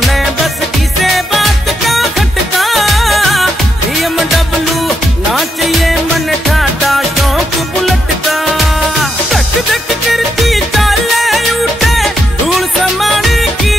ने बस किसे बात का खटका। डब्लू ना चाहिए मन ठाटा, शौक का धक धक करती चाले उठे, धूल समाने की।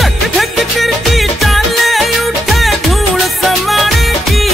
धक धक करती चाले उठे, धूल समाने की।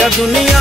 या दुनिया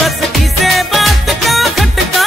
बस किसे बात का खटका।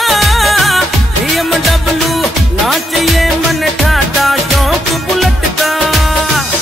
चाहिए मन ठाटा, शौक बुलट का।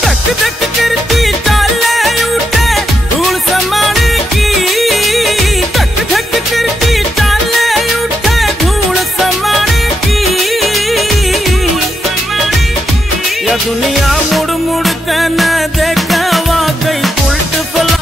धक धक करती धक धक करती समाने की। या दुनिया मुड़ मुड़ के न देखवा गई उल्ट फला।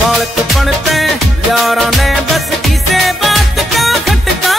बालक पड़ते यारा ने बस किसे बात का खटका।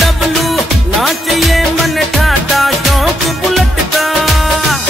डब्लू ना चाहिए मन ठाटा, शौक बुलट का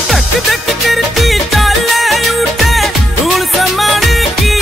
धक धक करती चाले उठे, धूल समाने की।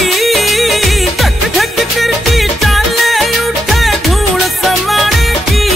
धक धक करती चाले उठे, धूल समाने की।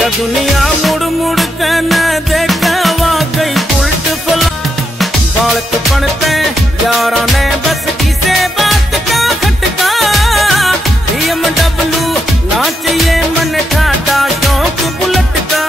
या दुनिया मुड़ मुड़ के यारा ने बस किसे बात का खटका। डब्लू ना चाहिए मन ठाटा, शौक बुलट का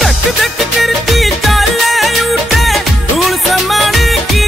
धक धक करती चाले उठे, धूल समाने की।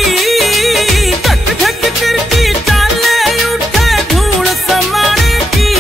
धक धक करती चाले उठे, धूल समाने की।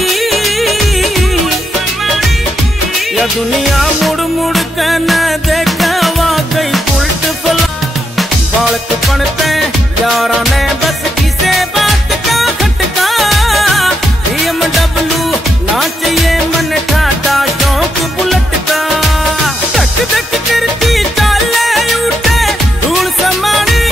या दुनिया